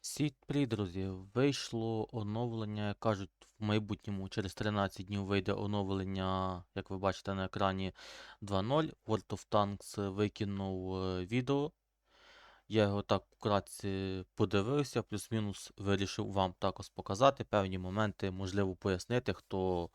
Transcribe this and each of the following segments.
Всім привіт, друзі! Вийшло оновлення, кажуть, в майбутньому через 13 днів вийде оновлення, як ви бачите на екрані 2.0. World of Tanks викинув е, відео. Я його так вкратце подивився, плюс-мінус вирішив вам також показати певні моменти, можливо, пояснити, хто,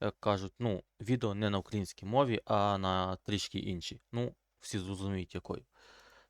як кажуть, ну, відео не на українській мові, а на трішки іншій. Ну, всі зрозуміють якою.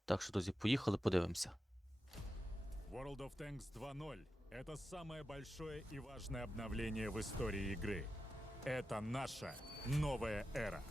Так що, друзі, поїхали, подивимося. World of Tanks 2.0 — это самое большое и важное обновление в истории игры. Это наша новая эра.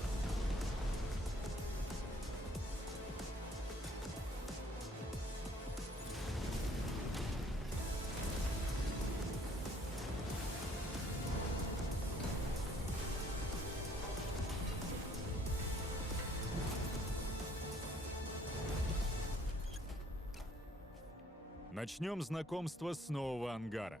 Начнем знакомство с нового ангара.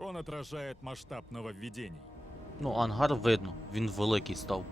Он отражает масштаб нововведений. Ну, ангар видно, він великий став.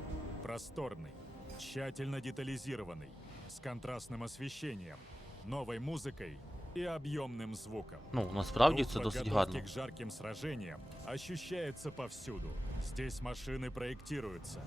Просторный, тщательно детализированный, с контрастным освещением, новой музыкой и объемным звуком. Ну, насправді Дух це досить подготовки гарно. к жарким сражениям ощущается повсюду. Здесь машины проектируются,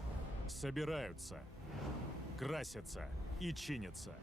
собираются, красятся и чинятся.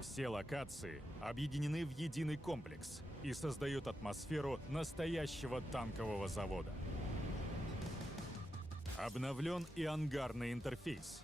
Все локации объединены в единый комплекс и создают атмосферу настоящего танкового завода. Обновлен и ангарный интерфейс.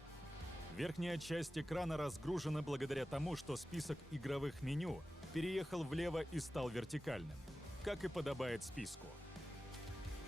Верхняя часть экрана разгружена благодаря тому, что список игровых меню переехал влево и стал вертикальным, как и подобает списку.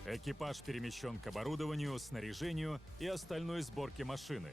Экипаж перемещен к оборудованию, снаряжению и остальной сборке машины.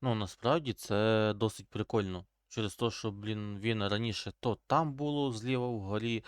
Ну, насправді це досить прикольно. Через те, що, блін, він раніше то там було зліва вгорі,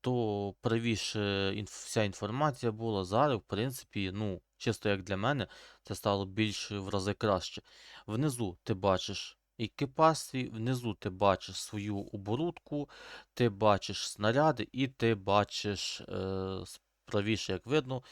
то правіше вся інформація була. Зараз, в принципі, ну, чисто як для мене, це стало більш в рази краще. Внизу ти бачиш екіпаж свій, внизу ти бачиш свою оборудку, ти бачиш снаряди і ти бачиш е, правіше, як видно,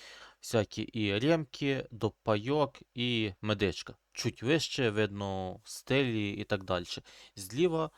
всякі і ремки, допайок і медичка. Чуть вище видно стилі і так далі. Зліва,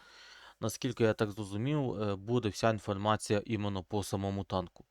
наскільки я так зрозумів, е, буде вся інформація іменно по самому танку.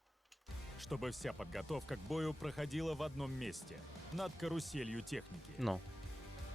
чтобы вся подготовка к бою проходила в одном месте, над каруселью техники. Ну,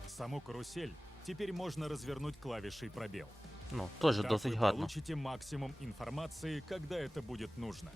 Саму карусель теперь можно развернуть клавишей пробел. ну, теж Так досить вы гарно. получите максимум информации, когда это будет нужно.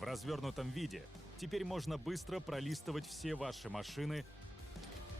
В развернутом виде теперь можно быстро пролистывать все ваши машины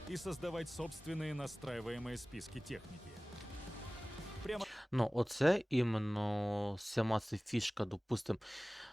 и создавать собственные настраиваемые списки техники. Прямо Ну, оце іменно сама ця фішка, допустим,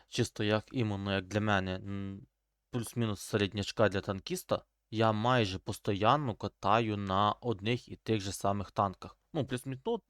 чисто як іменно як для мене, м, плюс-мінус середнячка для танкіста, я майже постійно катаю на одних і тих же самих танках. Ну, плюс-мінус, ну,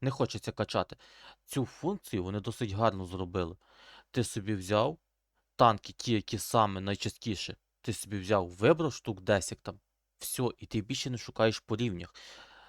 не хочеться качати. Цю функцію вони досить гарно зробили. Ти собі взяв танки, ті, які саме найчастіше, ти собі взяв, вибрав штук 10 там, все, і ти більше не шукаєш по рівнях.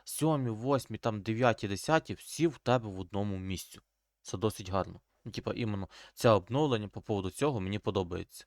Сьомі, восьмі, там дев'яті, десяті, всі в тебе в одному місці. Це досить гарно. Ну, Типа, іменно це обновлення по поводу цього мені подобається.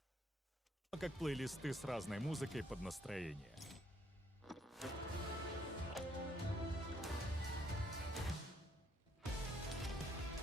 как плейлисты с разной музыкой под настроение.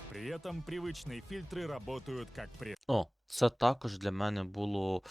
При этом привычные фильтры работают как прежде. О, це також для мене було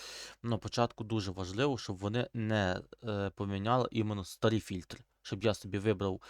на початку дуже важливо, щоб вони не е, поміняли іменно старі фільтри. Щоб я собі вибрав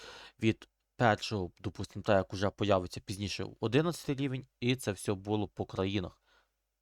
від першого, допустимо, так як уже появиться пізніше 11 рівень, і це все було по країнах.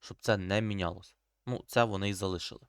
Щоб це не мінялося. Ну, це вони і залишили.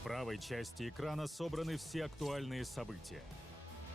В правой части экрана собраны все актуальные события.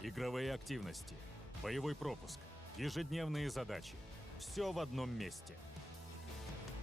Игровые активности, боевой пропуск, ежедневные задачи. Все в одном месте.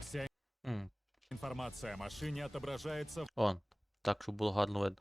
Вся М, информация о машине отображается в Он, так, щоб було гарно видно.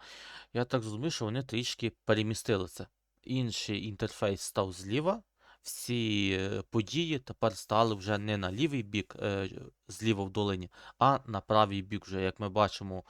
Я так зрозумів, що вони трішки перемістили це. Інший інтерфейс став зліва. Всі е, події тепер стали вже не на лівий бік, е, зліва в долині, а на правий бік вже, як ми бачимо,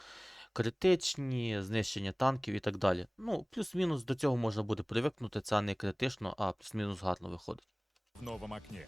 критичні, знищення танків і так далі. Ну, плюс-мінус до цього можна буде привикнути, це не критично, а плюс-мінус гарно виходить. Новом окне.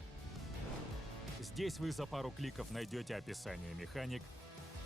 Здесь вы за пару кликов найдете описание механик,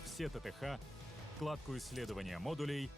все ТТХ, вкладку исследования модулей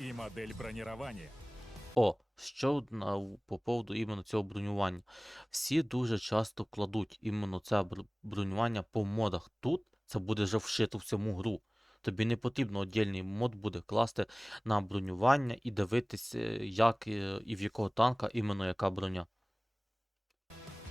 и модель бронирования. О, ще одна по поводу іменно цього бронювання. Всі дуже часто кладуть іменно це бронювання по модах. Тут це буде вже вшито в саму гру. Тобі не потрібно отдільний мод буде класти на бронювання і дивитися, як е, і в якого танка іменно яка броня.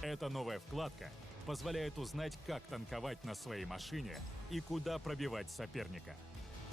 Эта новая вкладка позволяет узнать, как танковать на своей машине и куда пробивать соперника.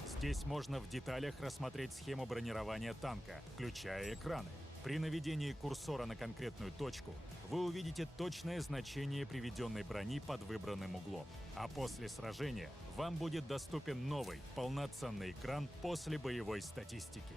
Здесь можно в деталях рассмотреть схему бронирования танка, включая экраны. При наведении курсора на конкретную точку вы увидите точное значение приведенной брони под выбранным углом. А после сражения вам будет доступен новый, полноценный экран после боевой статистики.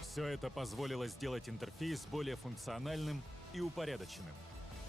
Все это позволило сделать интерфейс более функциональным и упорядоченным,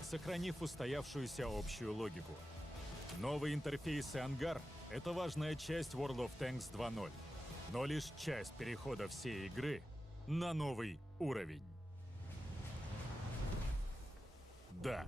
сохранив устоявшуюся общую логику. Новый интерфейс и ангар — это важная часть World of Tanks 2.0, но лишь часть перехода всей игры на новый уровень. Да,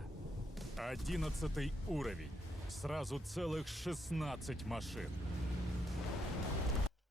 11 уровень. Сразу целых 16 машин.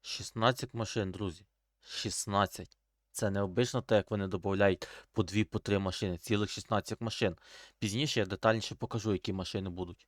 16 машин, друзі. 16. Це не обично те, як вони додають по 2 по 3 машини, цілих 16 машин. Пізніше я детальніше покажу, які машини будуть.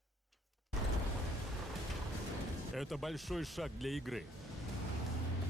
Это большой шаг для игры.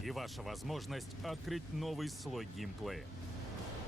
И ваша возможность открыть новый слой геймплея.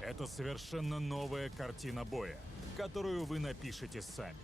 Это совершенно новая картина боя, которую вы напишете сами.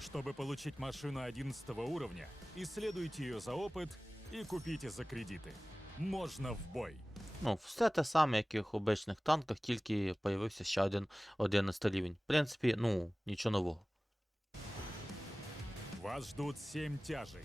Чтобы получить машину 11 уровня, исследуйте ее за опыт и купите за кредиты. Можно в бой! Ну, все те саме, як і в обичних танках, тільки появився ще один 11 рівень. В принципі, ну, нічого нового. Вас ждут 7 тяжей,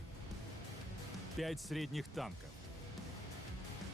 5 средних танков,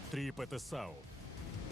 3 ПТСАУ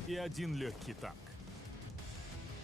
и один легкий танк.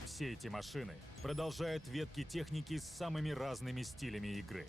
Все эти машины продолжают ветки техники с самыми разными стилями игры.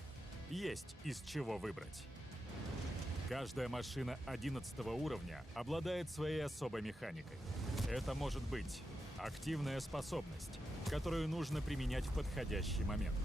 Есть из чего выбрать. Каждая машина 11 уровня обладает своей особой механикой. Это может быть активная способность, которую нужно применять в подходящий момент.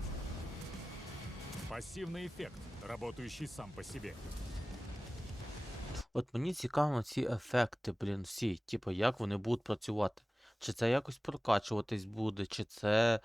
Пассивный эффект, работающий сам по себе. От мені цікаво ці ефекти, блін, всі, типу, як вони будуть працювати. Чи це якось прокачуватись буде, чи це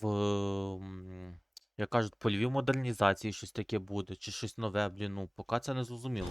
в, м, як кажуть, польовій модернізації щось таке буде, чи щось нове, блін, ну, поки це не зрозуміло.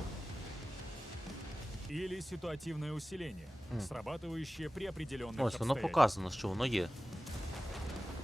Или ситуативное усиление, М. срабатывающее при определенных Ось воно обстоятельствах. показано, що воно є.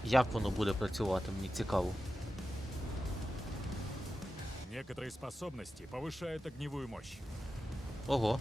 Як воно буде працювати, мені цікаво. Некоторые способности повышают огневую мощь. Ого.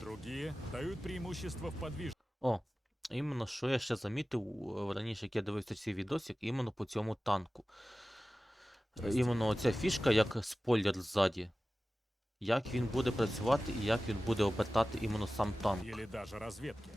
Другие дают преимущество в подвижности. О, іменно що я ще замітив е, раніше, як я дивився цей відосик, іменно по цьому танку. Е, Здрасте. Іменно оця фішка, як спойлер ззаді. Як він буде працювати і як він буде обертати іменно сам танк. или даже разведки.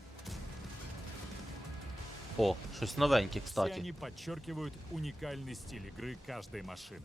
О, щось новеньке, Все кстати. они подчеркивают уникальный стиль игры каждой машины.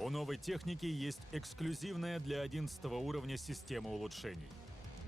У новой техники есть эксклюзивная для 11 уровня система улучшений,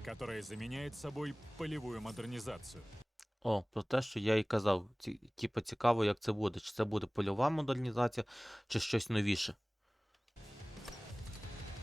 которая заменяет собой полевую модернизацию. О, про те, що я і казав. Типа цікаво, як це буде. Чи це буде польова модернізація, чи щось новіше.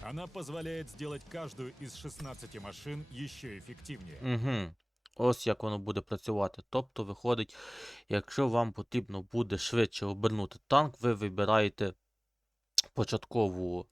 Она позволяет сделать каждую из 16 машин еще эффективнее. Угу. Ось як воно буде працювати. Тобто, виходить, якщо вам потрібно буде швидше обернути танк, ви вибираєте початкову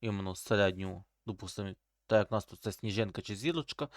іменно середню, допустимо, так як у нас тут це сніжинка чи зірочка,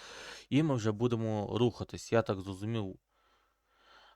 і ми вже будемо рухатись. Я так зрозумів,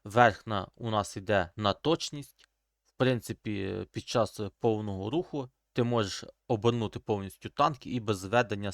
верхна у нас йде на точність. В принципі, під час повного руху ти можеш обернути повністю танк і без ведення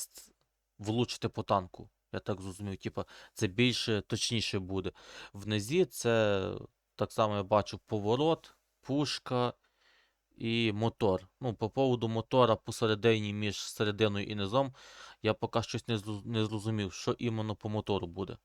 влучити по танку. Я так зрозумів, типа, це більше точніше буде. Внизі це так само я бачу поворот, пушка і мотор. Ну, по поводу мотора посередині між серединою і низом, я поки щось не, зру- не зрозумів, що іменно по мотору буде.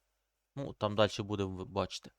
Ну, там далі будемо ви- бачити.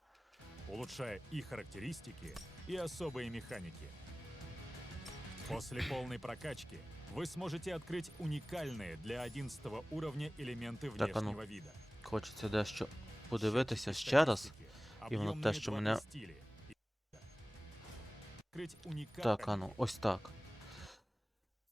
улучшая и характеристики, и особые механики. После полной прокачки вы сможете открыть уникальные для 11 уровня элементы Так, а ну. внешнего вида. Хочеться дещо подивитися Счетчики ще раз. статистики, і воно объемные те, що 2D мене- стилі. Открыть уникальные Так, ану, ось так.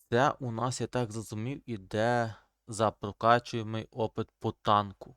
Це у нас, я так зрозумів, іде за прокачуємий опит по танку.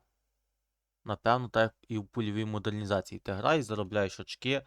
Напевно, так як і в польовій модернізації. Ти граєш, заробляєш очки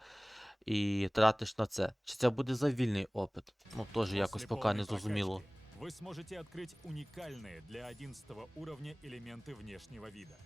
і тратиш на це. Чи це буде за вільний опит? Ну, теж якось После поки полной не зрозуміло. прокачки Вы сможете открыть уникальные для 11 уровня элементы внешнего вида.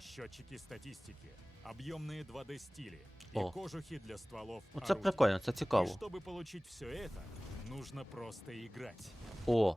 Счетчики статистики, объемные 2D стили и О. кожухи для стволов Ну, це орудий. прикольно, це И цікаво. чтобы получить все это, нужно просто играть. О,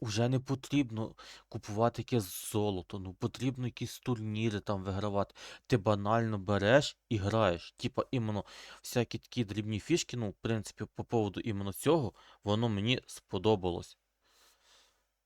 уже не потрібно купувати якесь золото, ну потрібно якісь турніри там вигравати. Ти банально береш і граєш. Типа іменно всякі такі дрібні фішки, ну, в принципі, по поводу іменно цього, воно мені сподобалось.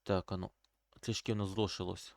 Так, ану, трішки воно зрушилось.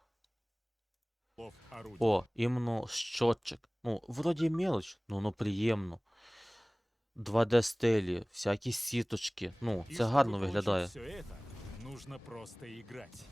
Стволов орудий. О, іменно щотчик. Ну, вроді мелоч, ну воно приємно. 2D стилі, всякі сіточки. Ну, И це чтобы гарно получить виглядає. все это, нужно просто играть.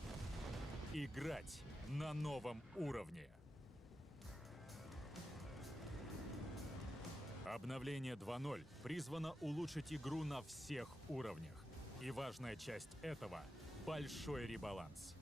Играть на новом уровне. Обновление 2.0 призвано улучшить игру на всех уровнях. И важная часть этого – большой ребаланс.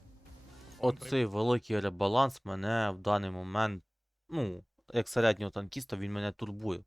Оцей великий ребаланс мене в даний момент, ну, як середнього танкіста, він мене турбує.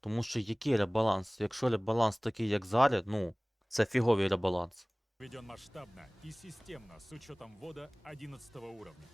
Тому що який ребаланс? Якщо ребаланс такий, як зараз, ну, це фіговий ребаланс. Проведен масштабно и системно с учетом ввода 11 уровня.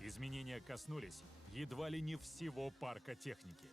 Изменения коснулись едва ли не всего парка техники.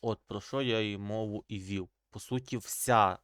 От про що я і мову і вів. По суті, вся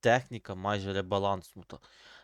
техніка майже ребаланснута.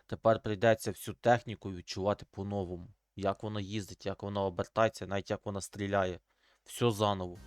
Тепер прийдеться всю техніку відчувати по-новому. Як вона їздить, як вона обертається, навіть як вона стріляє. Все заново.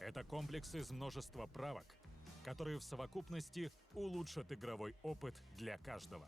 Это комплекс из множества правок, которые в совокупности улучшат игровой опыт для каждого.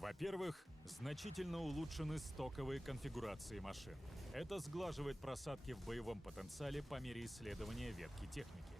Во-первых, значительно улучшены стоковые конфигурации машин. Это сглаживает просадки в боевом потенциале по мере исследования ветки техники.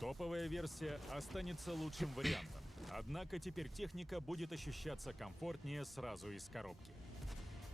Топовая версия останется лучшим вариантом, однако теперь техника будет ощущаться комфортнее сразу из коробки.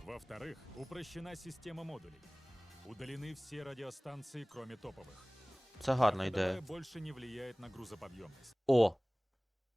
Во-вторых, упрощена система модулей. Удалены все радиостанции, кроме топовых. Це гарна А ідея. ходовая больше не влияет на грузоподъемность. О!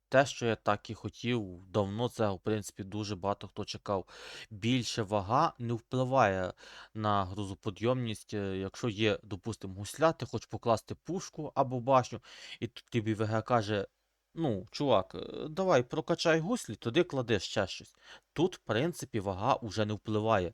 Те, що я так і хотів, давно це, в принципі, дуже багато хто чекав. Більше вага не впливає на грузоподйомність. е, Якщо є, допустимо, гусля, ти хочеш покласти пушку або башню, і тут тобі ВГ каже: ну, чувак, е, давай прокачай гуслі, туди клади ще щось. Тут, в принципі, вага вже не впливає.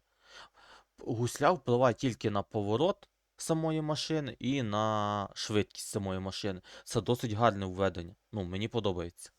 Гусля впливає тільки на поворот самої машини і на швидкість самої машини. Це досить гарне введення. Ну, мені подобається.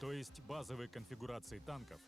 То есть базовые конфигурации танков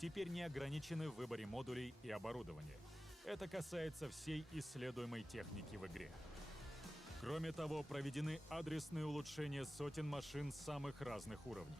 теперь не ограничены в выборе модулей и оборудования. Это касается всей исследуемой техники в игре. Кроме того, проведены адресные улучшения сотен машин самых разных уровней.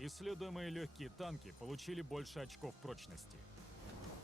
Исследуемые легкие танки получили больше очков прочности.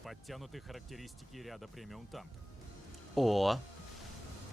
Подтянуты характеристики ряда премиум танков. О,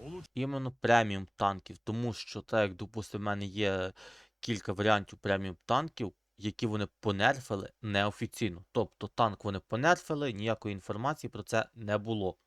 Улуч- іменно преміум танків, тому що, так як, допустимо, в мене є кілька варіантів преміум танків, які вони понерфили неофіційно. Тобто танк вони понерфили, ніякої інформації про це не було.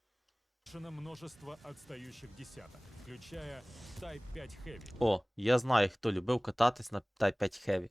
улучшено множество отстающих десяток, включая Type 5 Heavy, О, я знаю, хто любив кататись на Type 5 Heavy.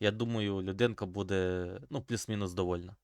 Я думаю, людинка буде, ну, плюс-мінус довольна.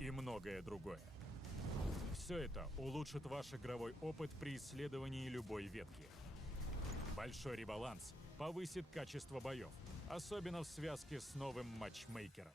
и многое другое. Все это улучшит ваш игровой опыт при исследовании любой ветки. Большой ребаланс повысит качество боев, особенно в связке с новым матчмейкером.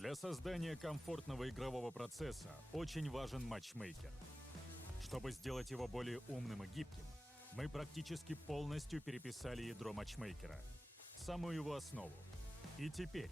Для создания комфортного игрового процесса очень важен матчмейкер. Чтобы сделать его более умным и гибким, мы практически полностью переписали ядро матчмейкера, самую его основу. И теперь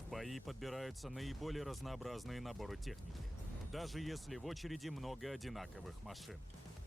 в бои подбираются наиболее разнообразные наборы техники, даже если в очереди много одинаковых машин.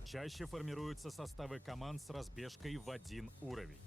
Чаще формируются составы команд с разбежкой в один уровень.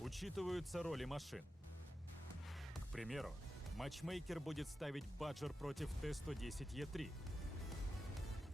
Учитываются роли машин. К примеру, матчмейкер будет ставить баджер против Т-110Е3,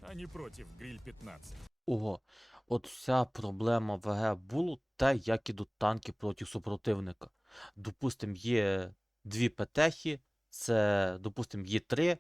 а не против Гриль-15. Ого, от вся проблема ВГ було те, як ідуть танки проти супротивника. Допустим, є дві ПТХи, це, допустим, є три,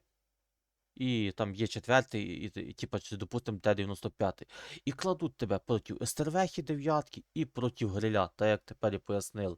і там є четвертий, і, і, і типа, чи, допустим, Т-95. І кладуть тебе проти СТРВХи дев'ятки і проти гриля, так як тепер і пояснили.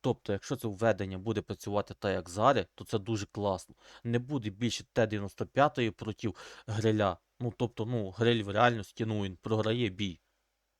Тобто, якщо це введення буде працювати так, як зараз, то це дуже класно. Не буде більше Т-95 проти гриля. Ну, тобто, ну, гриль в реальності, ну, він програє бій.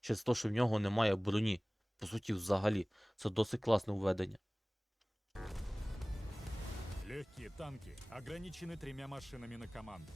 Через те, що в нього немає броні. По суті, взагалі. Це досить класне введення. Легкие танки ограничены тремя машинами на команду.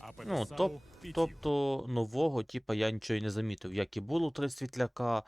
А по Ну, топ- Тобто нового, типа, я нічого і не замітив. Як і було три світляка,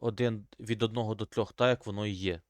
один від одного до трьох, так як воно і є.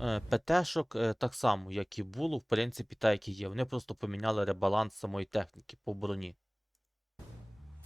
Е, ПТшок е, так само, як і було, в принципі, так як і є. Вони просто поміняли ребаланс самої техніки по броні.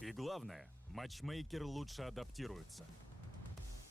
И главное, матчмейкер лучше адаптируется.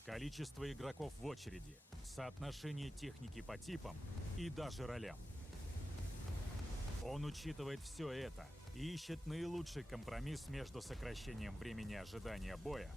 Количество игроков в очереди, соотношение техники по типам и даже ролям. Он учитывает все это и ищет наилучший компромисс между сокращением времени ожидания боя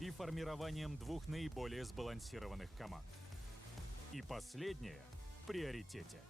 и формированием двух наиболее сбалансированных команд. И последнее в приоритете.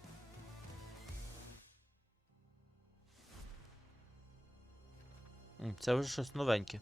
Це вже щось новеньке.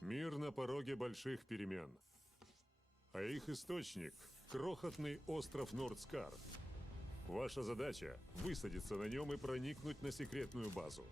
Мир на пороге больших перемен. А их источник — крохотный остров Нордскар. Ваша задача — высадиться на нем и проникнуть на секретную базу.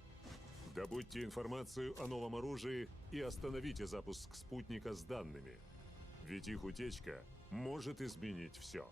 Добудьте информацию о новом оружии и остановите запуск спутника с данными. Ведь их утечка может изменить все.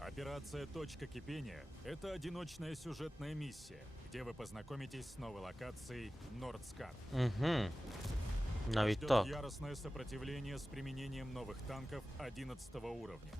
Операция «Точка кипения» — это одиночная сюжетная миссия, где вы познакомитесь с новой локацией Нордскар. Угу. Навіть Ждет так. яростное сопротивление с применением новых танков 11 уровня.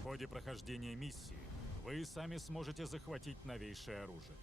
В ходе прохождения миссии вы сами сможете захватить новейшее оружие.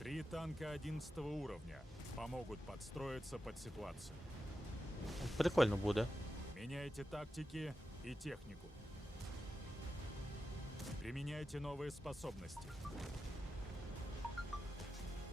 Три танка 11 уровня помогут подстроиться под ситуацию. Прикольно буде. Меняйте тактики и технику. Применяйте новые способности.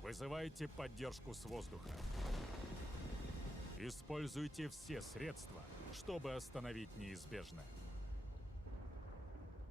Вызывайте поддержку с воздуха. Используйте все средства, чтобы остановить неизбежное.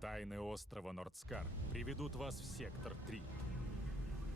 Тайны острова Нордскар приведут вас в сектор 3.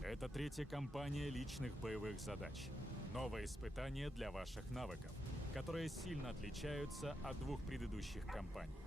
Это третья кампания личных боевых задач. Новое испытание для ваших навыков, которые сильно отличаются от двух предыдущих кампаний.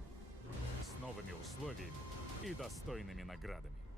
С новыми условиями и достойными наградами.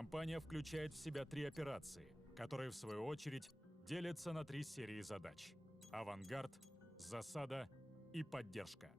Кампания включает в себя три операции, которые в свою очередь делятся на три серии задач. Авангард, засада и поддержка.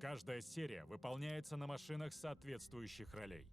Каждая серия выполняется на машинах соответствующих ролей.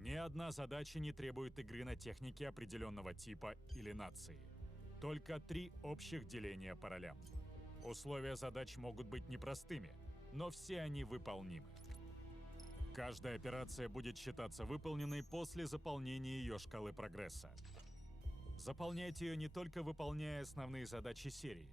Ни одна задача не требует игры на технике определенного типа или нации. Только три общих деления по ролям. Условия задач могут быть непростыми, но все они выполнимы. Каждая операция будет считаться выполненной после заполнения ее шкалы прогресса. Заполняйте ее не только выполняя основные задачи серии,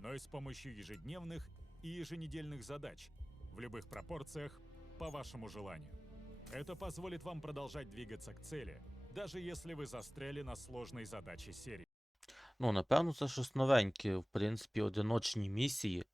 но и с помощью ежедневных и еженедельных задач в любых пропорциях по вашему желанию. Это позволит вам продолжать двигаться к цели, даже если вы застряли на сложной задаче серии. Ну, напевно, це щось новеньке. В принципі, одиночні місії.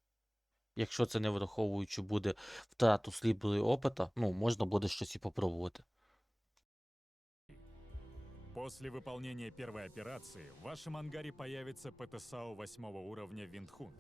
Якщо це не враховуючи буде втрату сліду і опита, ну, можна буде щось і попробувати. После выполнения первой операции в вашем ангаре появится ПТСАУ 8 уровня Виндхунд.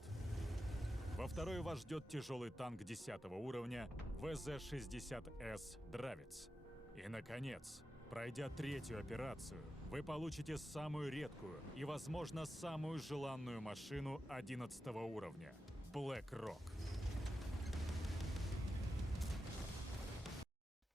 Во второй вас ждет тяжелый танк 10 уровня ВЗ-60С Дравец. И, наконец, пройдя третью операцию, вы получите самую редкую и, возможно, самую желанную машину 11 уровня – Black Rock.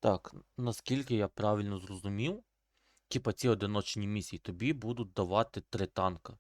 Так, наскільки я правильно зрозумів, типа ці одиночні місії тобі будуть давати три танка.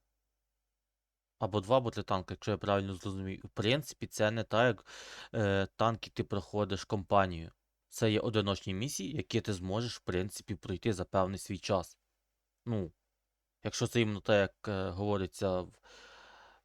Або два, або три танка, якщо я правильно зрозумів. В принципі, це не так, як е, танки ти проходиш компанію. Це є одиночні місії, які ти зможеш, в принципі, пройти за певний свій час. Ну, якщо це іменно так, як е, говориться в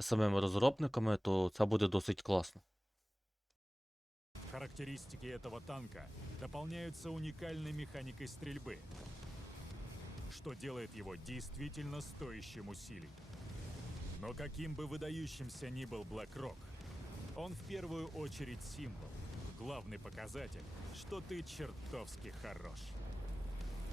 самими розробниками, то це буде досить класно. Характеристики этого танка дополняются уникальной механикой стрельбы, что делает его действительно стоящим усилий. Но каким бы выдающимся ни был Блэкрок, он в первую очередь символ, главный показатель, что ты чертовски хорош.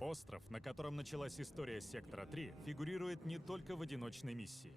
Остров, на котором началась история Сектора 3, фигурирует не только в одиночной миссии.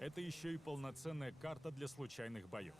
Это еще и полноценная карта для случайных боев.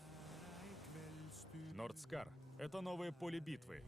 Нордскар — это новое поле битвы,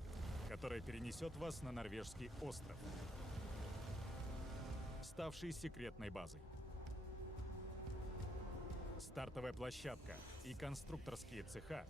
которое перенесет вас на норвежский остров, ставший секретной базой. Стартовая площадка и конструкторские цеха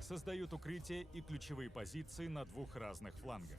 создают укрытия и ключевые позиции на двух разных флангах.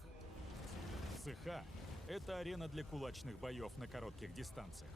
Цеха — это арена для кулачных боев на коротких дистанциях.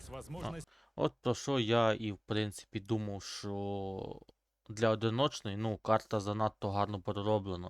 С возможностью От про що я і в принципі думав, що для одиночної, ну, карта занадто гарно перероблена.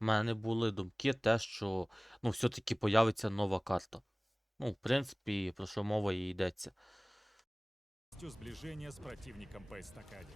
У мене були думки те, що ну, все-таки появиться нова карта. Ну, в принципі, про що мова і йдеться. сближения с противником по эстакаде.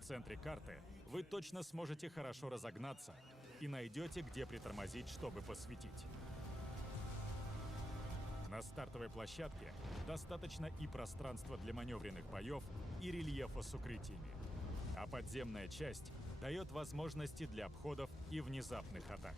В центре карты вы точно сможете хорошо разогнаться и найдете, где притормозить, чтобы посветить. На стартовой площадке достаточно и пространства для маневренных боев, и рельефа с укрытиями. А подземная часть дает возможности для обходов и внезапных атак.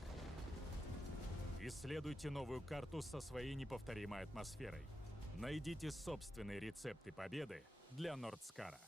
Исследуйте новую карту со своей неповторимой атмосферой. Найдите собственные рецепты победы для Нордскара.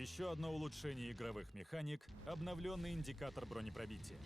Еще одно улучшение игровых механик – обновленный индикатор бронепробития.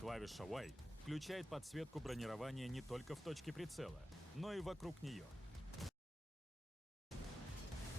Клавиша Y включает подсветку бронирования не только в точке прицела, но и вокруг нее.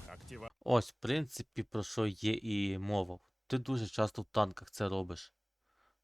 Актива... Ось, в принципі, про що є і мова. Ти дуже часто в танках це робиш.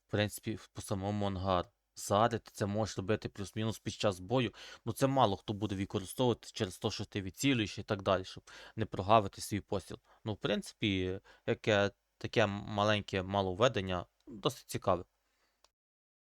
В принципі, по самому ангару. Зараз це можеш робити плюс-мінус під час бою. Ну це мало хто буде використовувати через те, що ти відцілюєш і так далі, щоб не прогавити свій постріл. Ну, в принципі, яке таке маленьке маловведення досить цікаве.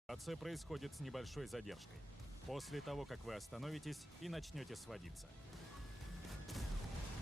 Активация происходит с небольшой задержкой. После того, как вы остановитесь и начнете сводиться.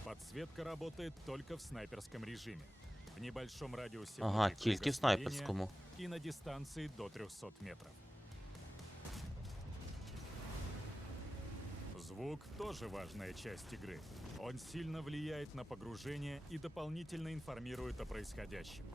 Подсветка работает только в снайперском режиме. В небольшом радиусе Ага, тільки в снайперському. и на дистанции до 300 метров. Звук тоже важная часть игры. Он сильно влияет на погружение и дополнительно информирует о происходящем.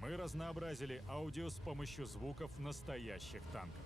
Мы разнообразили аудио с помощью звуков настоящих танков.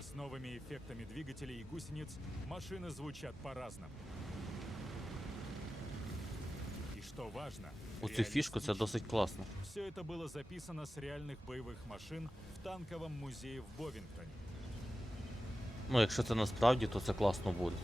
С новыми эффектами двигателей и гусениц машины звучат по-разному. И что важно, У цю фішку це досить класно. все это было записано с реальных боевых машин в танковом музее в Бовингтоне. Ну, якщо це насправді, то це класно буде.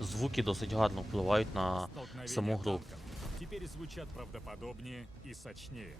Звуки досить гарно впливають на Столкновения саму гру. танков теперь звучат правдоподобнее и сочнее.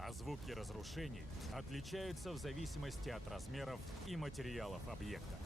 А звуки разрушений отличаются в зависимости от размеров и материалов объекта.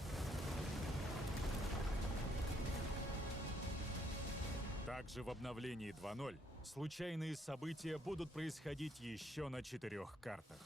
Также в обновлении 2.0 случайные события будут происходить еще на четырех картах.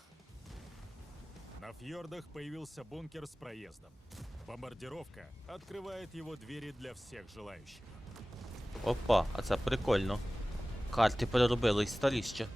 На фьордах появился бункер с проездом. Бомбардировка открывает его двери для всех желающих. Опа, а це прикольно. Карти переробили й старі ще.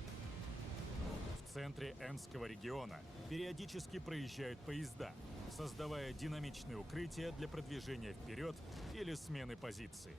В центре Энского региона периодически проезжают поезда, создавая динамичные укрытия для продвижения вперед или смены позиции.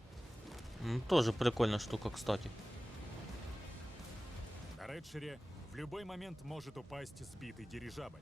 М, Тоже прикольна штука, кстати. На Редшире в любой момент может упасть сбитый дирижабль.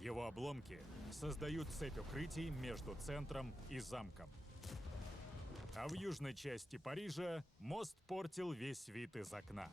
Его обломки создают цепь укрытий между центром и замком. А в южной части Парижа мост портил весь вид из окна.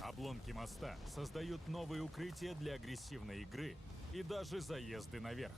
Обломки моста создают новые укрытия для агрессивной игры и даже заезды наверх.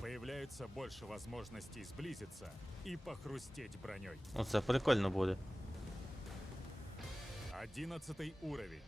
Появляется больше возможностей сблизиться и похрустеть броней. Оце прикольно буде. 11 уровень.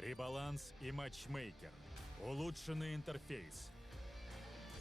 Ребаланс и матчмейкер. Улучшенный интерфейс.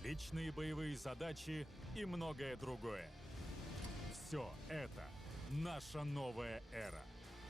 Личные боевые задачи и многое другое. Все это наша новая эра.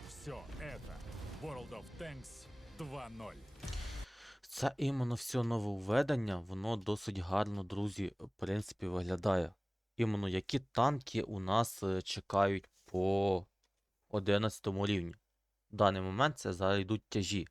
Все это World of Tanks 2.0. Це іменно все нововведення, воно досить гарно, друзі, в принципі, виглядає. Іменно які танки у нас е, чекають по 11 рівні. В даний момент це зараз йдуть тяжі.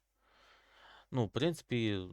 Ну, в принципі,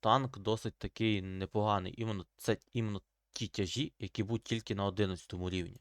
танк досить такий непоганий. Іменно, це іменно ті тяжі, які будуть тільки на 11 рівні.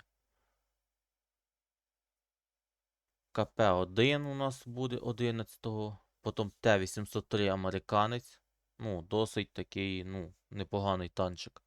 КП-1 у нас буде 11-го. Потім Т-803 американець. Ну, досить такий, ну, непоганий танчик.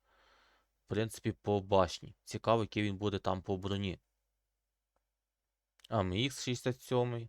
В принципі, по башні. Цікаво, який він буде там по броні. АМХ 67.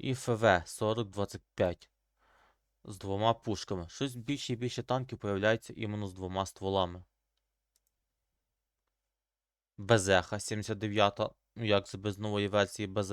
І ФВ 4025. З двома пушками. Щось більше і більше танків появляється іменно з двома стволами. Безеха 79. Ну як це без нової версії БЗ.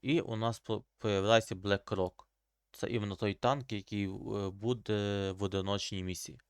І у нас по- появляється Black Rock. Це іменно той танк, який е, буде в одиночній місії.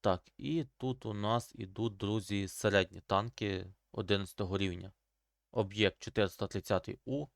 Так, і тут у нас ідуть, друзі, середні танки 11 рівня. Об'єкт 430У.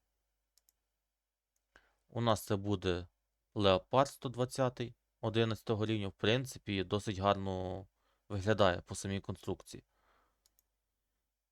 У нас це буде Леопард 120 11 рівня. В принципі, досить гарно виглядає по самій конструкції.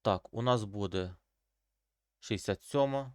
Так, у нас буде 67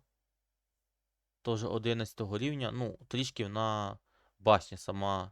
теж 11 рівня. Ну, трішки вона башня сама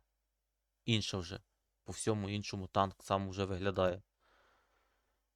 інша вже. По всьому іншому танк сам вже виглядає.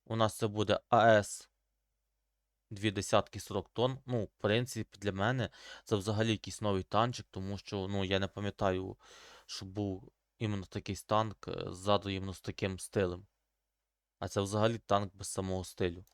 У нас це буде АС дві десятки 40 тонн. Ну, в принципі, для мене це взагалі якийсь новий танчик, тому що ну, я не пам'ятаю, що був іменно такий танк е, ззаду іменно з таким стилем. А це взагалі танк без самого стилю.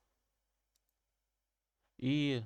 І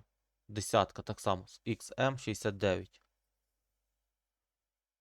десятка так само з XM69.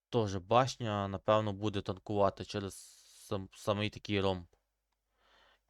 Тоже башня, напевно, буде танкувати через сам, самий такий ромб.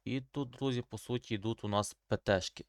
І тут, друзі, по суті, йдуть у нас ПТшки.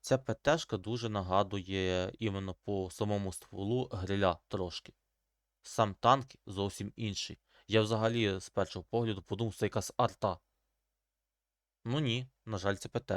Ця ПТшка дуже нагадує іменно по самому стволу гриля трошки. Сам танк зовсім інший. Я взагалі з першого погляду подумав, що це якась арта. Ну ні, на жаль, це ПТ.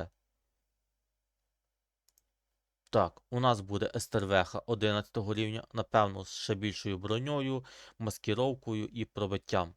Так, у нас буде СТРВХ 11 рівня, напевно, з ще більшою броньою, маскировкою і пробиттям.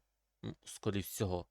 Скоріше всього.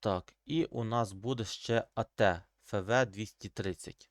Так, і у нас буде ще АТ ФВ 230.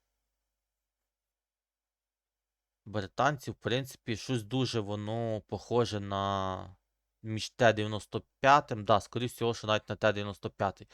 Британці, в принципі, щось дуже воно похоже на між Т-95. Да, скоріше всього, що навіть на Т-95.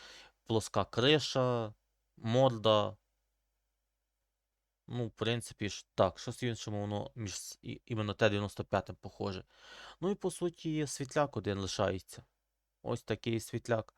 Плоска криша, морда. Ну, в принципі, так, щось в іншому воно між іменно Т-95 похоже. Ну і по суті, світляк один лишається. Ось такий світляк.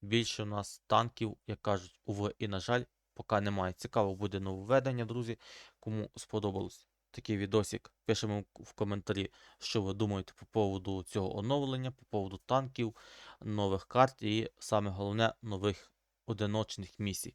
Більше у нас танків, як кажуть, УВ і, на жаль, поки немає. Цікаво буде нововведення, друзі. Кому сподобалось такий відосик, пишемо в коментарі, що ви думаєте по поводу цього оновлення, по поводу танків, нових карт і саме головне нових одиночних місій.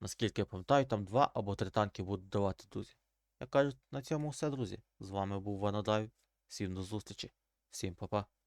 Наскільки я пам'ятаю, там два або три танки будуть давати, друзі. Як кажуть, на цьому все, друзі. З вами був Ванадайв. Всім до зустрічі. Всім па-па.